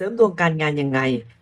เสริมดวงการงานยังไง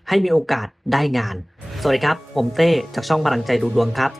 ให้มีโอกาสได้งาน สวัสดีครับ ผมเต้จากช่องพลังใจดูดวงครับ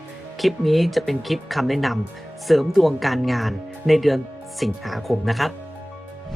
คลิปนี้จะเป็นคลิปคำแนะนำเสริมดวงการงานในเดือนสิงหาคมนะครับ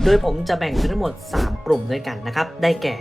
โดยผมจะแบ่งเป็นทั้งหมด 3 กลุ่มด้วยกันนะครับ ได้แก่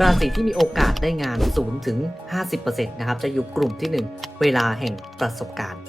ราศีที่มีโอกาสได้งาน0ถึง50%นะครับจะอยู่กลุ่มที่ 1 เวลาแห่งประสบการณ์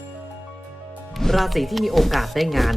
ราศีที่มีโอกาสได้งาน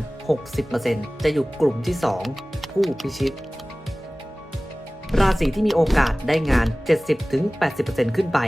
60%จะอยู่กลุ่มที่ 2 ผู้พิชิต ราศีที่มีโอกาสได้งาน 70-80%ขึ้นไป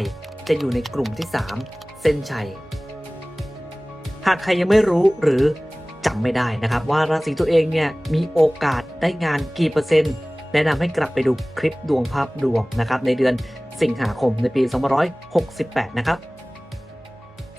จะอยู่ในกลุ่มที่ 3 เส้นชัย หากใครยังไม่รู้หรือจำไม่ได้นะครับ ว่าราศีตัวเองเนี่ยมีโอกาสได้งานกี่เปอร์เซ็นต์ แนะนำให้กลับไปดูคลิปดวงภาพดวงนะครับในเดือนสิงหาคมในปี 2568 นะครับ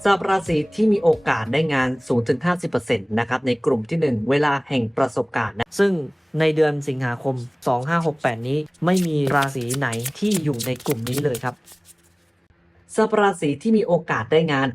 สำหรับราศีที่มีโอกาสได้งาน 0-50%นะครับในกลุ่มที่ 1 เวลาแห่งประสบการณ์นะซึ่ง ในเดือนสิงหาคม 2568 นี้ ไม่มีราศีไหนที่อยู่ในกลุ่มนี้เลยครับสำหรับราศีที่มีโอกาสได้งาน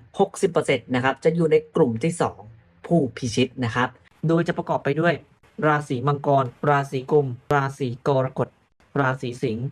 60%นะครับ จะอยู่ในกลุ่มที่ 2 ผู้พิชิตนะครับ โดยจะประกอบไปด้วย ราศีมังกร ราศีกุม ราศีกรกฎ ราศีสิงห์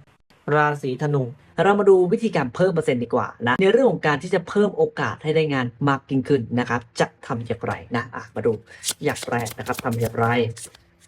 ราศีธนู เรามาดูวิธีการเพิ่มเปอร์เซ็นต์ดีกว่านะ ในเรื่องของการที่จะเพิ่มโอกาสให้ได้งานมากยิ่งขึ้นนะครับ จะทำอย่างไรนะอะมาดูอย่างแรกนะครับทำอย่างไร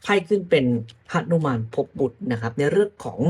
ไพ่ขึ้นเป็นหนุมานพบบุตรนะครับ ในเรื่องของ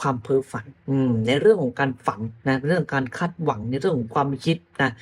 ความเพ้อฝันอืในเรื่องของการฝันนะเรื่องการคาดหวังในเรื่องของความคิดนะ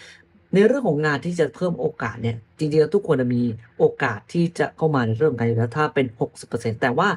ในเรื่องของงานที่จะเพิ่มโอกาสเนี่ย จริงๆทุกคนมีโอกาสที่จะเข้ามาในเรื่องของการอยู่แล้วถ้าเป็น 60%แต่ว่า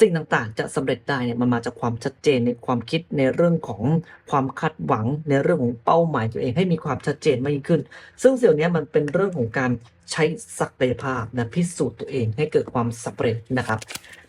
สิ่งต่างๆ จะสำเร็จได้เนี่ยมันมาจากความชัดเจนในความคิดในเรื่องของความคาดหวังในเรื่องของเป้าหมายตัวเองให้มีความชัดเจนมากยิ่งขึ้น ซึ่งสิ่งนี้มันเป็นเรื่องของการใช้ศักยภาพนะพิสูจน์ตัวเองให้เกิดความสำเร็จนะครับ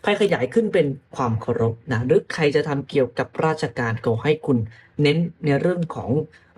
ไพ่ขยายขึ้นเป็นความเคารพนะหรือใครจะทำเกี่ยวกับราชการก็ให้คุณเน้นในเรื่องของ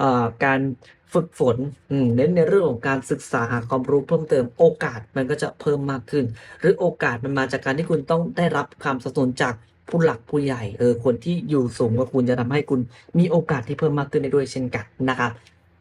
อการ ฝึกฝนเน้นในเรื่องของการศึกษาหาความรู้เพิ่มเติมโอกาสมันก็จะเพิ่มมากขึ้น หรือโอกาสมันมาจากการที่คุณต้องได้รับความสนับสนุนจากผู้หลักผู้ใหญ่เออคนที่อยู่สูงกว่าคุณจะทำให้คุณมีโอกาสที่เพิ่มมากขึ้นได้ด้วยเช่นกันนะครับ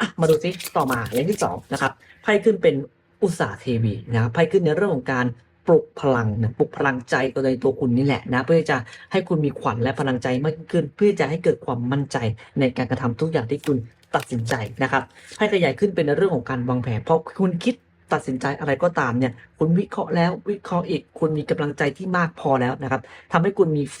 อะมาดูซิต่อมาอย่างที่สองนะครับไพ่ขึ้นเป็นอุตสาหเทวีนะไพ่ขึ้นในเรื่องของการปลุกพลังนะปลุกพลังใจตัวในตัวคุณนี่แหละนะเพื่อจะให้คุณมีขวัญและพลังใจมากขึ้น เพื่อจะให้เกิดความมั่นใจในการกระทำทุกอย่างที่คุณ ตัดสินใจนะครับไพ่ขยายขึ้นเป็นเรื่องของการวางแผนเพราะคุณคิดตัดสินใจอะไรก็ตามเนี่ย คุณวิเคราะห์แล้ววิเคราะห์อีก คุณมีกำลังใจที่มากพอแล้วนะครับทำให้คุณมีไ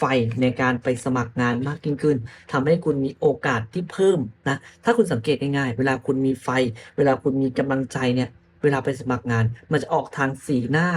ฟในการไปสมัครงานมากยิ่งขึ้นทำให้คุณมีโอกาสที่เพิ่มนะ ถ้าคุณสังเกตง่ายๆ เวลาคุณมีไฟ เวลาคุณมีกำลังใจเนี่ย เวลาไปสมัครงาน มันจะออกทางสีหน้า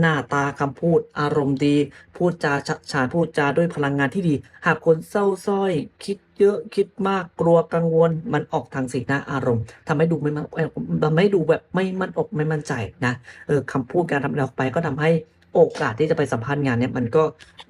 หน้าตาคำพูดอารมณ์ดี พูดจาฉะฉานพูดจาด้วยพลังงานที่ดี หากคนเศร้าส้อย คิดเยอะคิดมากกลัวกังวล มันออกทางสีหน้าอารมณ์ทำให้ดูไม่มันเอ่อทำให้ดูแบบไม่มั่นอกไม่มั่นใจนะเออคำพูดการทำอะไรออกไปก็ทำให้โอกาสที่จะไปสัมภาษณ์งานเนี่ยมันก็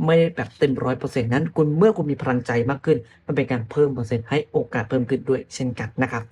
ไม่แบบเต็มร้อยเปอร์เซ็นต์นั้นคุณเมื่อคุณมีพลังใจมากขึ้น มันเป็นการเพิ่มเปอร์เซ็นต์ให้โอกาสเพิ่มขึ้นด้วยเช่นกันนะครับ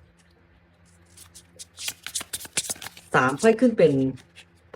สามไพ่ขึ้นเป็น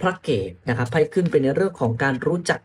พระเกตนะครับไพ่ขึ้นเป็นในเรื่องของการรู้จัก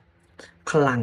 พลัง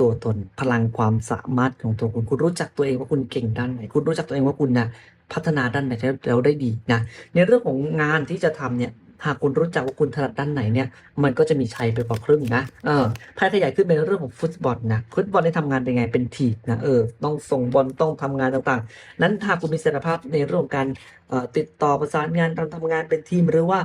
ตัวตน พลังความสามารถของตัวคุณคุณรู้จักตัวเองว่าคุณเก่งด้านไหน คุณรู้จักตัวเองว่าคุณนะพัฒนาด้านไหนแล้วได้ดีนะในเรื่องของงานที่จะทำเนี่ยหากคุณรู้จักว่าคุณถนัดด้านไหนเนี่ย มันก็จะมีชัยไปกว่าครึ่งนะ เออไพ่ขยายขึ้นเป็นเรื่องของฟุตบอลนะ ฟุตบอลได้ทำงานเป็นไง เป็นทีมนะ เออ ต้องส่งบอล ต้องทำงานต่างๆ นั้นถ้าคุณมีศักยภาพในเรื่องของการออติดต่อประสานงานการทำงานเป็นทีม หรือว่า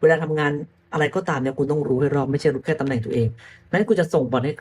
เวลาทำงาน อะไรก็ตามเนี่ยคุณต้องรู้ให้รอบไม่ใช่รู้แค่ตำแหน่งตัวเองนั้นคุณจะส่งบอลให้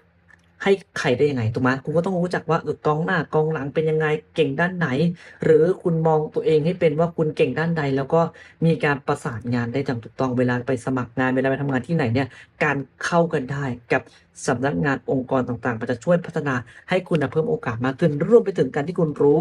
ให้ใครได้ยังไงถูกไหมคุณก็ต้องรู้จักว่าเออกองหน้ากองหลังเป็นยังไงเก่งด้านไหน หรือคุณมองตัวเองให้เป็นว่าคุณเก่งด้านใด แล้วก็มีการประสานงานได้อย่างถูกต้องเวลาไปสมัครงานเวลาไปทำงานที่ไหนเนี่ยการเข้ากันได้กับสำนักงานองค์กรต่างๆมันจะช่วยพัฒนาให้คุณเพิ่มโอกาสมากขึ้นรวมไปถึงการที่คุณรู้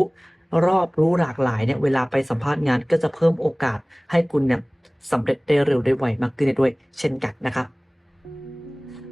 รอบรู้หลากหลายเนี่ยเวลาไปสัมภาษณ์งานก็จะเพิ่มโอกาสให้คุณเนี่ย สำเร็จได้เร็วได้ไวมากขึ้นได้ด้วย เช่นกันนะครับ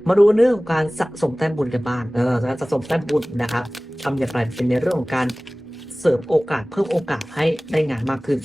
มาดูเรื่องของการสะสมแต้มบุญกันบ้างเออการสะสมแต้มบุญนะครับทำอย่างไรเป็นในเรื่องของการเสริมโอกาสเพิ่มโอกาสให้ได้งานมากขึ้น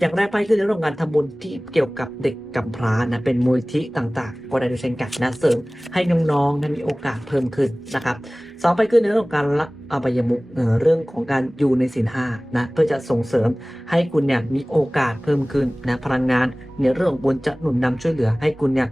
อย่างแรกไปคือในเรื่องของการทำบุญที่เกี่ยวกับเด็กกำพร้านะเป็นมูลที่ต่างๆก็ได้ด้วยเช่นกันนะเสริมให้น้องๆนั้นมีโอกาสเพิ่มขึ้นนะครับสองไปคือในเรื่องของการละอบายมุกเเรื่องของการอยู่ในศีลห้านะเพื่อจะส่งเสริมให้คุณเนี่ยมีโอกาสเพิ่มขึ้นนะพลังงานในเรื่องของบุญจะหนุนนำช่วยเหลือให้คุณเนี่ย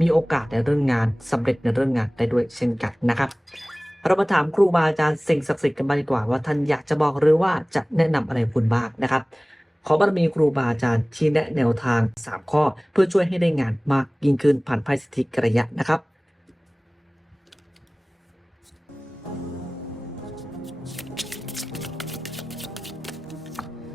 มีโอกาสในเรื่องงานสำเร็จในเรื่องงานได้ด้วยเช่นกันนะครับเรามาถามครูบาอาจารย์สิ่งศักดิ์สิทธิ์กันบ้างดีกว่าว่าท่านอยากจะบอกหรือว่าจะแนะนำอะไรคุณบ้างนะครับ ขอบารมีครูบาอาจารย์ที่แนะแนวทาง 3 ข้อ เพื่อช่วยให้ได้งานมากยิ่งขึ้นผ่านไพ่สิทธิกระยะนะครับ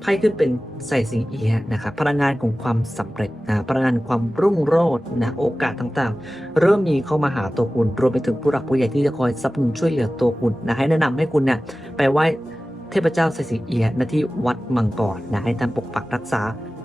ไพ่ขึ้นเป็นใส่สิงเอียะนะครับพลังงานของความสำเร็จนะพลังงานความรุ่งโรจน์นะโอกาสต่างๆ เริ่มมีเข้ามาหาตัวคุณ รวมไปถึงผู้หลักผู้ใหญ่ที่จะคอยสนับสนุนช่วยเหลือตัวคุณนะให้แนะนำให้คุณเนี่ยไปไหว้ เทพเจ้าใส่สิเอียะณที่วัดมังกรนะให้ท่านปกปักรักษา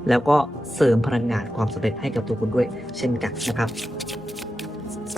แล้วก็เสริมพลังงานความสำเร็จให้กับตัวคุณด้วยเช่นกันนะครับ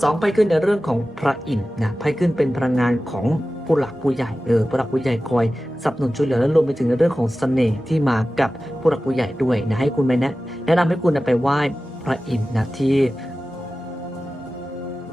สองไพ่ขึ้นในเรื่องของพระอินทร์นะไพ่ขึ้นเป็นพลังงานของผู้หลักผู้ใหญ่เออผู้หลักผู้ใหญ่คอยสนับสนุนช่วยเหลือและรวมไปถึงในเรื่องของเสน่ห์ที่มากับผู้หลักผู้ใหญ่ด้วยนะให้คุณไปแนะแนะนำให้คุณไปไหว้พระอินทร์นะที่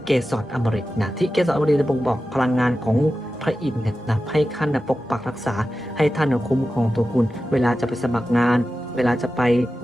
เกสรอมฤตนะที่เกสรอมฤตจะบ่งบอกพลังงานของ พระอินทร์เนี่ยนะให้ท่านนะปกปักรักษาให้ท่านนะคุ้มครองตัวคุณ เวลาจะไปสมัครงาน เวลาจะไป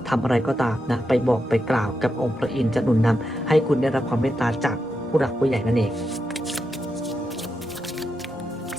ทำอะไรก็ตามนะไปบอกไปกล่าวกับองค์พระอินทร์จะหนุนนำให้คุณได้รับความเมตตาจากผู้หลักผู้ใหญ่นั่นเอง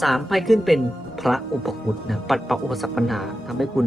สามไพ่ขึ้นเป็นพระอุปคุตนะปัดเป่าอุปสรรคปัญหาทำให้คุณ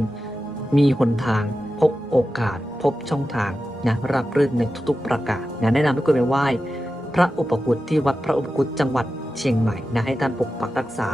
มีหนทาง พบโอกาส พบช่องทางนะรับรื่นในทุกๆประการนะแนะนำให้คุณไปไหว้พระอุปคุตที่วัดพระอุปคุตจังหวัด เชียงใหม่นะให้ท่านปกปักรักษา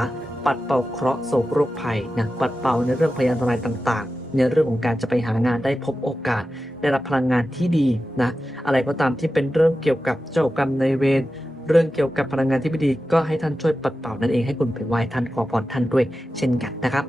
ปัดเป่าเคราะห์โศกโรคภัยนะปัดเป่าในเรื่องพยานตรายต่างๆ ในเรื่องของการจะไปหางานได้พบโอกาส ได้รับพลังงานที่ดีนะอะไรก็ตามที่เป็นเรื่องเกี่ยวกับเจ้ากรรมในเวรเรื่องเกี่ยวกับพลังงานที่ไม่ดีก็ให้ท่านช่วยปัดเป่านั่นเองให้คุณไปไหว้ท่านขอพรท่านด้วย เช่นกันนะครับ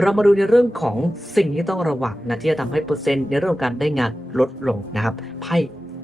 เรามาดูในเรื่องของสิ่งที่ต้องระวังนะที่จะทำให้เปอร์เซ็นต์ในเรื่องของการได้งานลดลงนะครับไพ่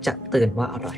จะเตือนว่าอะไร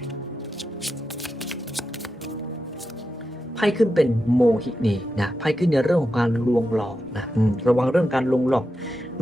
ไพ่ขึ้นเป็นโมหินีนะไพ่ขึ้นในเรื่องของการลวงหลอกนะระวังเรื่องการลวงหลอก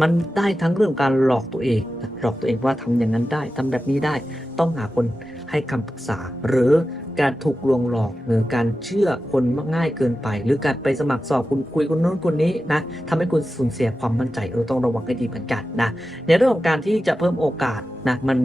มันได้ทั้งเรื่องการหลอกตัวเองนะหลอกตัวเองว่าทำอย่างนั้นได้ทำแบบนี้ได้ ต้องหาคนให้คำปรึกษา หรือการถูกลวงหลอกหรือการเชื่อคนง่ายเกินไป หรือการไปสมัครสอบคุณคุยคนนู้นคนนี้นะทำให้คุณสูญเสียความมั่นใจเออต้องระวังให้ดีเหมือนกันนะในเรื่องของการที่จะเพิ่มโอกาสนะมัน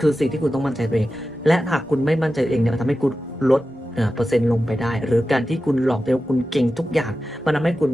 คือสิ่งที่คุณต้องมั่นใจตัวเอง และหากคุณไม่มั่นใจตัวเองเนี่ยมันทำให้คุณลด เอ่อเปอร์เซ็นต์ลงไปได้ หรือการที่คุณหลอกเดียวาคุณเก่งทุกอย่างมันทำให้คุณ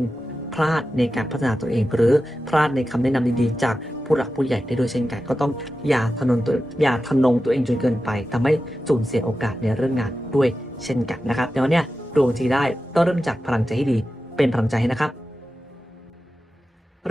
พลาดในการพัฒนาตัวเอง หรือพลาดในคำแนะนำดีๆ จากผู้หลักผู้ใหญ่ได้ด้วยเช่นกันก็ต้องอย่าทะนงตัวอย่าทะนงตัวเองจนเกินไปทำให้สูญเสียโอกาสในเรื่องงานด้วยเช่นกันนะครับเดี๋ยวเนี้ยดวงทีได้ต้องเริ่มจากพลังใจให้ดี เป็นพลังใจให้นะครับ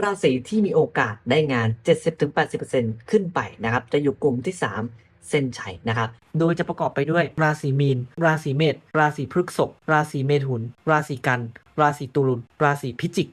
ราศีที่มีโอกาสได้งาน 70-80%ขึ้นไปนะครับ จะอยู่กลุ่มที่ 3 เส้นชัยนะครับ โดยจะประกอบไปด้วย ราศีมีน ราศีเมษ ราศีพฤษภ ราศีเมถุน ราศีกัน ราศีตุลราศีพิจิก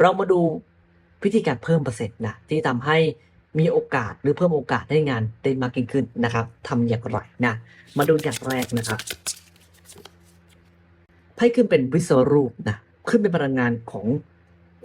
เรามาดูวิธีการเพิ่มเปอร์เซ็นต์นะที่ทำให้มีโอกาสหรือเพิ่มโอกาสได้งานได้มากยิ่งขึ้นนะครับทำอย่างไรนะ มาดูอย่างแรกนะครับไพ่ขึ้นเป็นวิศวรูปนะ ขึ้นเป็นพลังงานของ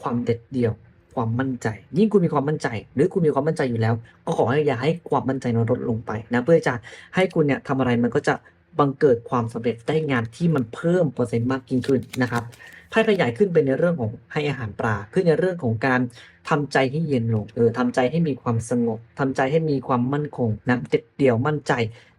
ความเด็ดเดี่ยว ความมั่นใจ ยิ่งคุณมีความมั่นใจ หรือคุณมีความมั่นใจอยู่แล้ว ก็ขอให้อย่าให้ความมั่นใจนั้นลดลงไปนะเพื่อจะให้คุณเนี่ยทำอะไรมันก็จะบังเกิดความสำเร็จได้งานที่มันเพิ่มเปอร์เซ็นต์มากยิ่งขึ้นนะครับไพ่ขยายขึ้นเป็นในเรื่องของให้อาหารปลา ขึ้นในเรื่องของการทำใจให้เย็นลง เออทำใจให้มีความสงบทำใจให้มีความมั่นคงนะเด็ดเดี่ยวมั่นใจ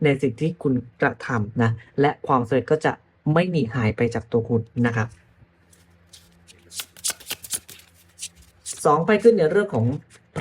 ในสิ่งที่คุณกระทำนะ และความสำเร็จก็จะไม่หนีหายไปจากตัวคุณนะครับ สองไปขึ้นในเรื่องของ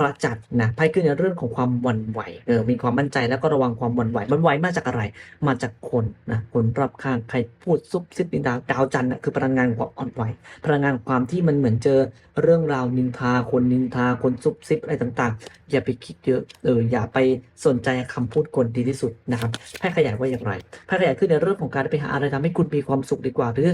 ระจันทร์นะไพ่ขึ้นในเรื่องของความหวั่นไหวเออมีความมั่นใจแล้วก็ระวังความหวั่นไหวมันไหวมาจากอะไร มาจากคนนะคนรอบข้างใครพูดซุบซิบนินทาดาวจันทร์นะคือพลังงานของความอ่อนไหวพลังงานความที่มันเหมือนเจอเรื่องราวนินทาคนนินทาคนซุบซิบอะไรต่างๆ อย่าไปคิดเยอะเอออย่าไปสนใจคำพูดคนดีที่สุดนะครับไพ่ขยายว่าอย่างไรไพ่ขยายขึ้นในเรื่องของการไปหาอะไรทำให้คุณมีความสุขดีกว่า หรือ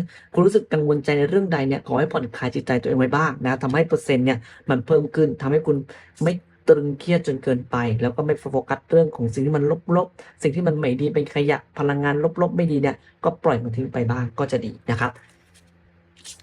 คุณรู้สึกกังวลใจในเรื่องใดเนี่ยขอให้ผ่อนคลายจิตใจตัวเองไว้บ้างนะทำให้เปอร์เซ็นต์เนี่ยมันเพิ่มขึ้นทำให้คุณไม่ตรึงเครียดจนเกินไป แล้วก็ไม่โฟกัสเรื่องของสิ่งที่มันลบๆ สิ่งที่มันไม่ดีเป็นขยะพลังงานลบๆ ไม่ดีเนี่ยก็ปล่อยมันทิ้งไปบ้างก็จะดีนะครับ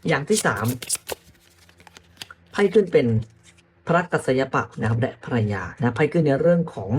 อย่างที่สามไพ่ขึ้นเป็นพระกัสยปะนะครับและภรรยานะไพ่ขึ้นในเรื่องของ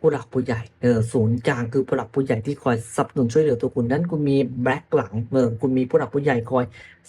ผู้หลักผู้ใหญ่เออศูนย์กลางคือผู้หลักผู้ใหญ่ที่คอยสนับสนุนช่วยเหลือตัวคุณนั้นคุณมีแบ็คหลังเออคุณมีผู้หลักผู้ใหญ่คอย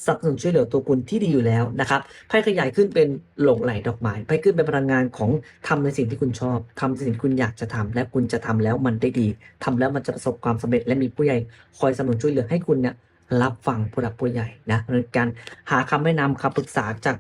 สนับสนุนช่วยเหลือตัวคุณที่ดีอยู่แล้วนะครับไพ่ขยายขึ้นเป็นหลงไหลดอกไม้ไพ่ขึ้นเป็นพลังงานของทำในสิ่งที่คุณชอบทำในสิ่งที่คุณอยากจะทำและคุณจะทำแล้วมันได้ดีทำแล้วมันจะประสบความสำเร็จ และมีผู้ใหญ่คอยสนับสนุนช่วยเหลือให้คุณเนี่ยรับฟังผู้หลักผู้ใหญ่นะหรือการหาคำแนะนำคำปรึกษาจาก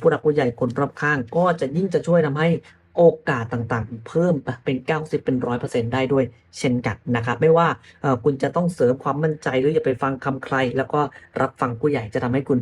ผู้หลักผู้ใหญ่คนรอบข้าง ก็จะยิ่งจะช่วยทำให้ โอกาสต่างๆ เพิ่มเป็น 90 เป็น 100%ได้ด้วยเช่นกันนะครับ ไม่ว่าคุณจะต้องเสริมความมั่นใจหรืออย่าไปฟังคำใคร แล้วก็รับฟังผู้ใหญ่จะทำให้คุณ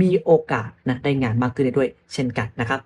มีโอกาสนะได้งานมากขึ้นได้ด้วย เช่นกันนะครับ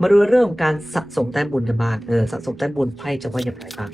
มาดูเรื่องของการสะสมแต้มบุญกันบ้างเออสะสมแต้มบุญไพ่จะว่าอย่างไรบ้าง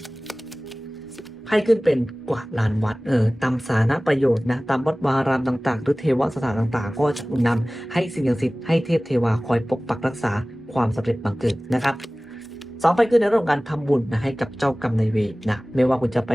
ไพ่ขึ้นเป็นกวาดลานวัดเออตามสาธารณประโยชน์นะตามวัดวารามต่างๆ หรือเทวสถานต่างๆ ก็จะหนุนนำให้สิ่งศักดิ์สิทธิ์ให้เทพเทวาคอยปกปักรักษา ความสำเร็จบังเกิดนะครับสองไพ่ขึ้นในเรื่องของการทำบุญนะให้กับเจ้ากรรมนายเวรนะไม่ว่าคุณจะไป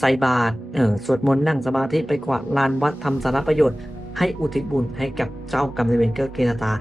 ใส่บาตรเออสวดมนต์นั่งสมาธิไปกวาดลานวัดทำสาธารประโยชน์ ให้อุทิศบุญให้กับเจ้ากรรมนายเวรเกื้อเกณฑ์ตา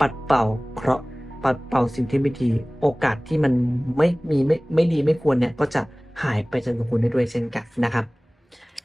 ปัดเป่าเคราะห์ปัดเป่าสิ่งที่ไม่ดีโอกาสที่มันไม่มีไม่ไม่ดีไม่ควรเนี่ยก็จะหายไปจากคุณได้ด้วยเช่นกันนะครับ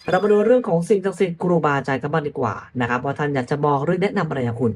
เรามาดูเรื่องของสิ่งศักดิ์สิทธิ์ครูบาอาจารย์กันบ้างดีกว่านะครับว่าท่านอยากจะบอกหรือแนะนำอะไรกับคุณ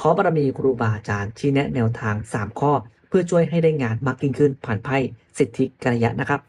ขอบารมีครูบาอาจารย์ที่แนะแนวทาง 3 ข้อ เพื่อช่วยให้ได้งานมากยิ่งขึ้นผ่านไพ่สิทธิกัลยะนะครับ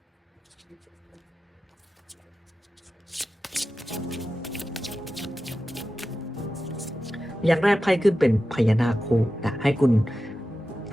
อย่างแรกไพ่ขึ้นเป็นพญานาคคู่นะให้คุณ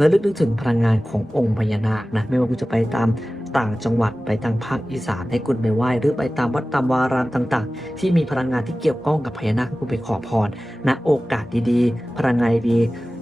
ระลึกนึกถึงพลังงานขององค์พญานาคนะไม่ว่าคุณจะไปตาม ต่างจังหวัดไปทางภาคอีสานให้คุณไปไหว้หรือไปตามวัดตามวารามต่างๆ ที่มีพลังงานที่เกี่ยวข้องกับพญานาคให้คุณไปขอพรณโอกาสดีๆ พลังงานดี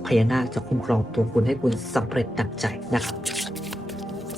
พญานาคจะคุ้มครองตัวคุณให้คุณสำเร็จดังใจนะครับ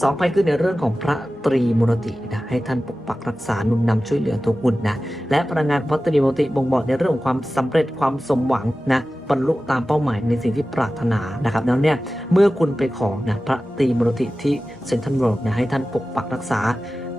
สองไพ่ขึ้นในเรื่องของพระตรีมุรตินะให้ท่านปกปักรักษาหนุนนำช่วยเหลือตัวคุณนะและพลังงานพระตรีมุรติบ่งบอกในเรื่องของความสำเร็จความสมหวังนะบรรลุตามเป้าหมายในสิ่งที่ปรารถนานะครับแล้วเนี่ยเมื่อคุณไปขอนะพระตรีมุรติที่เซนทรัลเวิลด์นะให้ท่านปกปักรักษา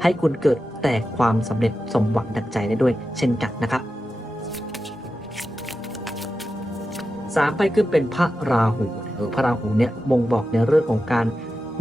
ให้คุณเกิดแต่ความสำเร็จสมหวังดังใจได้ด้วย เช่นกันนะครับสามไปขึ้นเป็นพระราหูเออพระราหูเนี่ยบ่งบอกในเรื่องของการ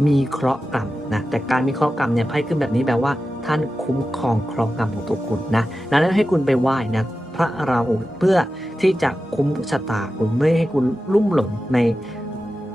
มีเคราะห์กรรมนะแต่การมีเคราะห์กรรมเนี่ยไพ่ขึ้นแบบนี้แปลว่าท่านคุ้มครองเคราะห์กรรมของตัวคุณนะดังนั้นให้คุณไปไหว้นะพระราหูเพื่อที่จะคุ้มชะตาคุณไม่ให้คุณลุ่มหลงใน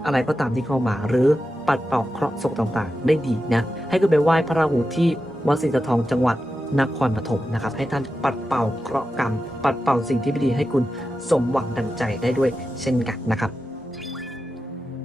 อะไรก็ตามที่เข้ามา หรือปัดเป่าเคราะห์โศกต่างๆ ได้ดีนะให้คุณไปไหว้พระราหูที่วัดศรีสะทองจังหวัดนครปฐมนะครับให้ท่านปัดเป่าเคราะห์กรรม ปัดเป่าสิ่งที่ไม่ดีให้คุณสมหวังดังใจได้ด้วยเช่นกันนะครับ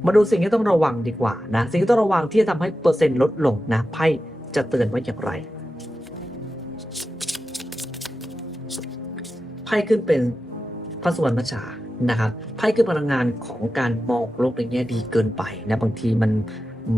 มาดูสิ่งที่ต้องระวังดีกว่านะ สิ่งที่ต้องระวังที่จะทำให้เปอร์เซ็นต์ลดลงนะไพ่จะเตือนว่าอย่างไรไพ่ขึ้นเป็นพระสวรรณมัชชานะครับไพ่คือพลังงานของการมองโลกในแง่ดีเกินไปนะบางทีมัน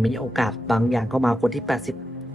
มีโอกาสบางอย่างเข้ามาคนที่ 80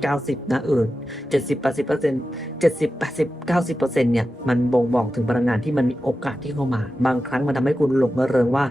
90 นะเออ70 80เปอร์เซ็นต์70 80 90เปอร์เซ็นต์เนี่ยมันบ่งบอกถึงพลังงานที่มันมีโอกาสที่เข้ามา บางครั้งมันทำให้คุณหลงระเริงว่า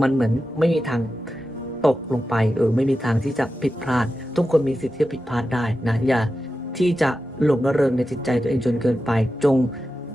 มันเหมือนไม่มีทางตกลงไปเออไม่มีทางที่จะผิดพลาด ทุกคนมีสิทธิ์ที่จะผิดพลาดได้นะอย่าที่จะหลงระเริงในจิตใจตัวเองจนเกินไป จง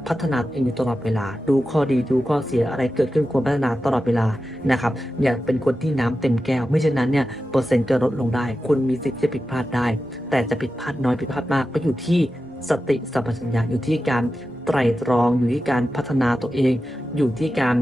พัฒนาตัวเองอยู่ตลอดเวลา ดูข้อดีดูข้อเสียอะไรเกิดขึ้นควรพัฒนาตลอดเวลานะครับอย่าเป็นคนที่น้ำเต็มแก้ว ไม่เช่นนั้นเนี่ยเปอร์เซ็นต์จะลดลงได้ คุณมีสิทธิ์ที่จะผิดพลาดได้ แต่จะผิดพลาดน้อยผิดพลาดมากก็อยู่ที่สติสัมปชัญญะอยู่ที่การไตร่ตรองอยู่ที่การพัฒนาตัวเอง อยู่ที่การ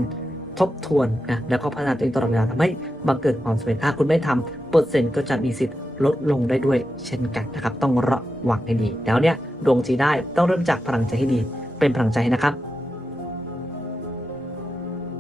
ทบทวนนะแล้วก็พัฒนาตัวเองตลอดเวลาทำให้บังเกิดความสำเร็จถ้าคุณไม่ทำเปอร์เซ็นต์ก็จะมีสิทธิ์ลดลงได้ด้วยเช่นกันนะครับ ต้องระวังให้ดี แล้วเนี่ยดวงจีได้ต้องเริ่มจากพลังใจให้ดี เป็นพลังใจนะครับ